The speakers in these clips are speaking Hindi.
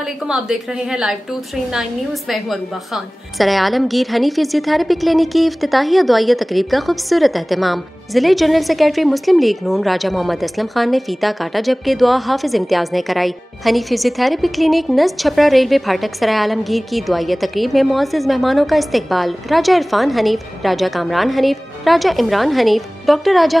असलम आप देख रहे हैं live two three nine news मैं हूँ Aruba Khan. Sarai Alamgir Honey physiotherapy clinic की इफ्ताही दुआया तकरीब का खूबसूरत अहतमाम ज़िले जनरल सेक्रेटरी मुस्लिम लीग नून राजा मोहम्मद असलम खान ने फीता काटा जबकि दुआ हाफिज इम्तियाज़ ने कराई। हनी फिजियोथेरेपी क्लिनिक नस छपरा रेलवे फाटक सराय आलमगीर की दुआया तकरीब में मोजिज मेहमानों का इस्तेकबाल। राजा इरफान हनीफ, राजा कामरान हनीफ राजा इमरान हनीफ, डॉक्टर राजा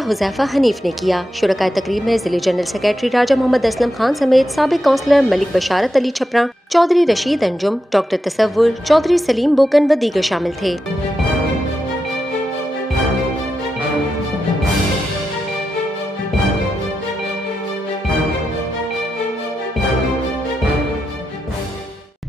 हुजैफा हनीफ ने किया। शुरा तकरीब में ज़िले जनरल सेक्रेटरी राजा मोहम्मद असलम खान समेत सबक काउंसलर मलिक बशारत अली छपरा, चौधरी रशीद अंजुम, डॉक्टर तसव्वुर, चौधरी सलीम बोकन व दीगर शामिल थे।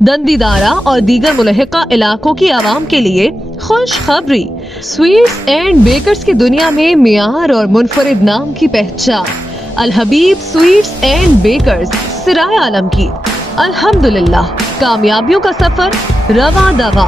दंदीदारा और दीगर मुलहका इलाकों की आवाम के लिए खुशखबरी स्वीट्स एंड बेकर्स की दुनिया में मियार और मुनफरद नाम की पहचान। Al Habib sweets and bakers Sarai Alam की। अल्हम्दुलिल्लाह, कामयाबियों का सफ़र, रवा दवा।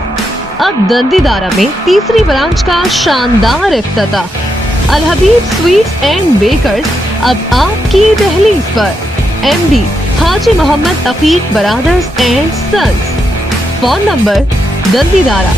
अब दंदीदारा में तीसरी ब्रांच का शानदार इफ्तः Al Habib sweets and bakers, अब आपकी दहलीज पर। MD Haji Mohammad Afiq brothers and sons. Phone number, दंदीदारा,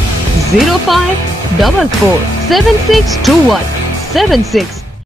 zero five double four seven six two one seven six